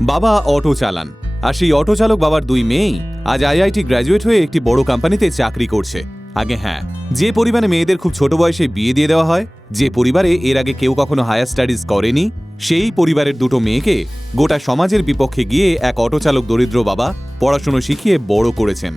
বাবা অটো চালান, আর সেই অটো চালক বাবার দুই মেয়েই আজ আইআইটি গ্র্যাজুয়েট হয়ে একটি বড় কোম্পানিতে চাকরি করছে। আগে হ্যাঁ যে পরিবারে মেয়েদের খুব ছোট বয়সে বিয়ে দিয়ে দেওয়া হয়, যে পরিবারে এর আগে কেউ কখনো হায়ার স্টাডিজ করেনি, সেই পরিবারের দুটো মেয়েকে গোটা সমাজের বিপক্ষে গিয়ে এক অটো চালক দরিদ্র বাবা পড়াশুনো শিখিয়ে বড় করেছেন।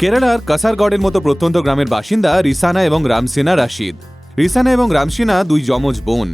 কেরালার কাসারগড়ের মতো প্রত্যন্ত গ্রামের বাসিন্দা রিসানা এবং রামসেনা রাশিদ। রিসানা এবং রামসিনা দুই যমজ বোন।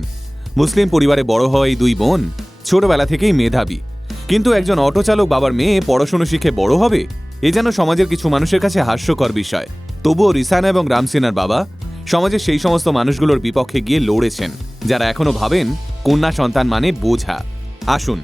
মুসলিম পরিবারে বড় হওয়া এই দুই বোন ছোটবেলা থেকেই মেধাবী। কিন্তু একজন অটো চালক বাবার মেয়ে পড়াশুনো শিখে বড় হবে? এ যেন সমাজের কিছু মানুষের কাছে হাস্যকর বিষয়। তবুও রিসানা এবং রামসিনার বাবা সমাজের সেই সমস্ত মানুষগুলোর বিপক্ষে গিয়ে লড়েছেন, যারা এখনও ভাবেন কন্যা সন্তান মানে বোঝা। আসুন,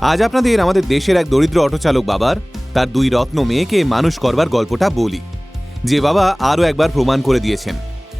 আজ আপনাদের আমাদের দেশের এক দরিদ্র অটো চালক বাবার, তার দুই রত্ন মেয়েকে মানুষ করবার গল্পটা বলি। যে বাবা আরও একবার প্রমাণ করে দিয়েছেন,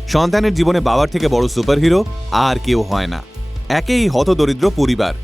সন্তানের জীবনে বাবার থেকে বড় সুপারহিরো আর কেউ হয় না। একেই হতদরিদ্র পরিবার।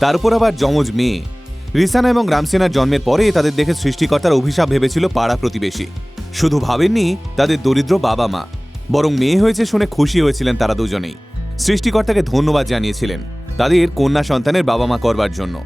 তার উপর আবার যমজ মেয়ে। রিসানা এবং রামসেনার জন্মের পরে তাদের দেখে সৃষ্টিকর্তার অভিশাপ ভেবেছিল পাড়া প্রতিবেশী। শুধু ভাবেননি, তাদের দরিদ্র বাবা মা। বরং মেয়ে হয়েছে শুনে খুশি হয়েছিলেন তারা দুজনেই। সৃষ্টিকর্তাকে ধন্যবাদ জানিয়েছিলেন তাদের কন্যা সন্তানের বাবা মা করবার জন্য।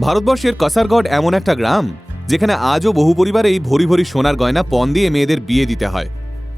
ভারতবর্ষের কসারগড় এমন একটা গ্রাম, যেখানে আজও বহু পরিবারেই ভরি ভরি সোনার গয়না পণ দিয়ে মেয়েদের বিয়ে দিতে হয়।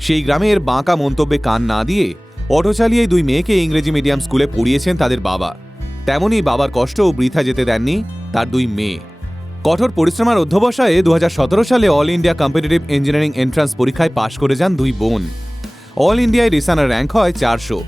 সেই গ্রামের বাঁকা মন্তব্যে কান না দিয়ে অটো চালিয়ে দুই মেয়েকে ইংরেজি মিডিয়াম স্কুলে পড়িয়েছেন তাদের বাবা। তেমনই বাবার কষ্টও বৃথা যেতে দেননি তার দুই মেয়ে। কঠোর পরিশ্রমের অধ্যবসায়ে দু সালে all India competitive engineering entrance পরীক্ষায় পাশ করে যান দুই বোন। অল ইন্ডিয়ায় রিসানার র্যাঙ্ক হয় চারশো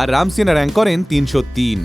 আর রামসিনা র্যাঙ্ক করেন তিনশো তিন।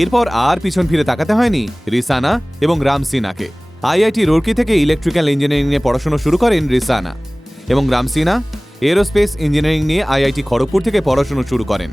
এরপর আর পিছন ফিরে তাকাতে হয়নি রিসানা এবং রামসিনাকে আইআইটি রোরকি থেকে ইলেকট্রিক্যাল ইঞ্জিনিয়ারিং নিয়ে পড়াশোনা শুরু করেন রিসানা এবং রামসিনা এরোস্পেস ইঞ্জিনিয়ারিং নিয়ে আইআইটি খড়গপুর থেকে পড়াশোনা শুরু করেন।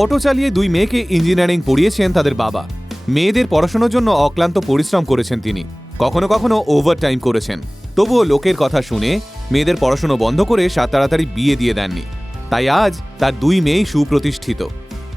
অটো চালিয়ে দুই মেয়েকে ইঞ্জিনিয়ারিং পড়িয়েছেন তাদের বাবা। মেয়েদের পড়াশোনার জন্য অক্লান্ত পরিশ্রম করেছেন তিনি। কখনো কখনো ওভারটাইম করেছেন। তবুও লোকের কথা শুনে মেয়েদের পড়াশুনো বন্ধ করে সাত তাড়াতাড়ি বিয়ে দিয়ে দেননি। তাই আজ তার দুই মেয়েই সুপ্রতিষ্ঠিত।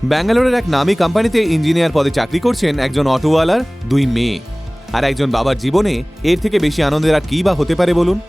ব্যাঙ্গালোরের এক নামী কোম্পানিতে ইঞ্জিনিয়ার পদে চাকরি করছেন একজন অটোওয়ালার দুই মেয়ে। আর একজন বাবার জীবনে এর থেকে বেশি আনন্দের আর কী বা হতে পারে বলুন?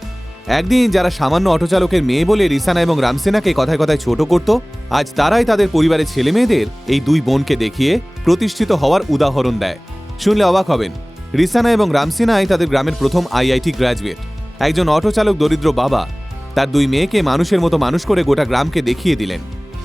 একদিন যারা সামান্য অটো চালকের মেয়ে বলে রিসানা এবং রামসেনাকে কথায় কথায় ছোট করত, আজ তারাই তাদের পরিবারের ছেলে মেয়েদের এই দুই বোনকে দেখিয়ে প্রতিষ্ঠিত হওয়ার উদাহরণ দেয়। শুনলে অবাক হবেন, রিসানা এবং রামসেনাই তাদের গ্রামের প্রথম আইআইটি গ্র্যাজুয়েট। একজন অটো চালক দরিদ্র বাবা, তার দুই মেয়েকে মানুষের মতো মানুষ করে গোটা গ্রামকে দেখিয়ে দিলেন।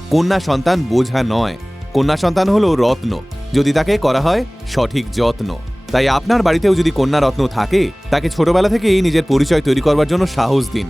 কন্যা সন্তান বোঝা নয়। কন্যা সন্তান হলো রত্ন। যদি তাকে করা হয় সঠিক যত্ন। তাই আপনার বাড়িতেও যদি কন্যা রত্ন থাকে, তাকে ছোটবেলা থেকেই নিজের পরিচয় তৈরি করবার জন্য সাহস দিন।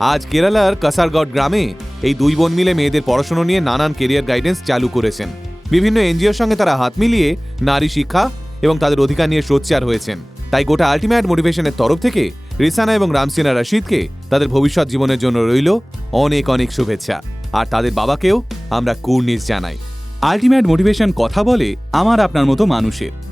আজ কেরালার কাসারগড় গ্রামে এই দুই বোন মিলে মেয়েদের পড়াশোনা নিয়ে নানান কেরিয়ার গাইডেন্স চালু করেছেন। বিভিন্ন এনজিওর সঙ্গে তারা হাত মিলিয়ে নারী শিক্ষা এবং তাদের অধিকার নিয়ে সোচ্চার হয়েছেন। তাই গোটা আলটিমেট মোটিভেশনের তরফ থেকে রিসানা এবং রামসিনা রশিদকে তাদের ভবিষ্যৎ জীবনের জন্য রইল অনেক অনেক শুভেচ্ছা। আর তাদের বাবাকেও আমরা কুর্নিশ জানাই। আলটিমেট মোটিভেশন কথা বলে আমার আপনার মতো মানুষের।